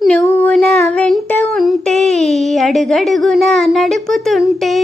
నువ్వు నా వెంట ఉంటే అడుగడుగునా నడుపుతుంటే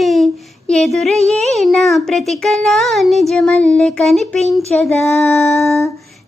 ఎదురయ్యే నా ప్రతికళ నిజమల్లె కనిపించదా?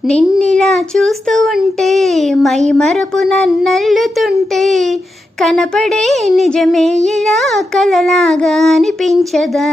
నిన్నిలా చూస్తూ ఉంటే మై మరపు నన్నల్లుతుంటే కనపడే నిజమే ఇలా కలలాగా అనిపించదా?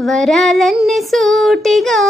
వరాలన్నీ సూటిగా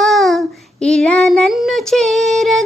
ఇలా నన్ను చేర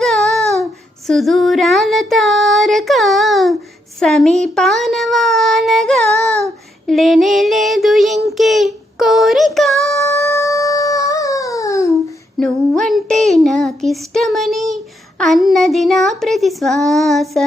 సుదూరాల తారక సమీపాన వాలగా లేనే లేదు ఇంకే కోరిక. నువ్వంటే నాకిష్టమని అన్నది నా ప్రతి శ్వాస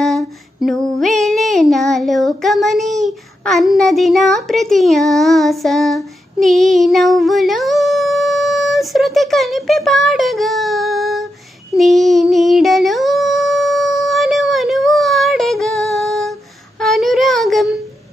నువ్వేలే నా లోకమని అన్నది నా ప్రతి ఆశ. నీ నవ్వు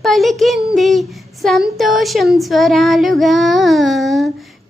పలికింది. సంతోషం స్వరాలుగా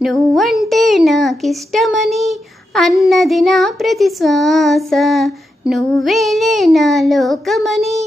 నువ్వంటే నాకిష్టమని అన్నది నా ప్రతి శ్వాస నువ్వేలే నా లోకమని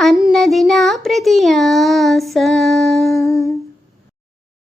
అన్నది నా ప్రతి ఆశ.